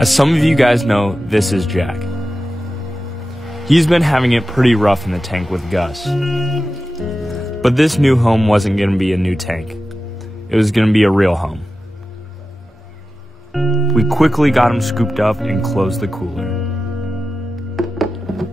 As some of you guys know, this is Jack. He's been having it pretty rough in the tank with Gus. But this new home wasn't going to be a new tank. It was going to be a real home. We quickly got him scooped up and closed the cooler.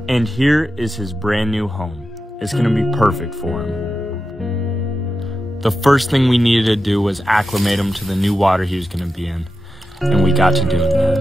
And here is his brand new home. It's going to be perfect for him. The first thing we needed to do was acclimate him to the new water he was going to be in, and we got to doing that.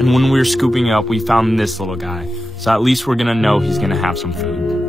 And when we were scooping up, we found this little guy, so at least we're to know he's to have some food.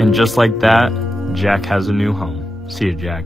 And just like that, Jack has a new home. See you, Jack.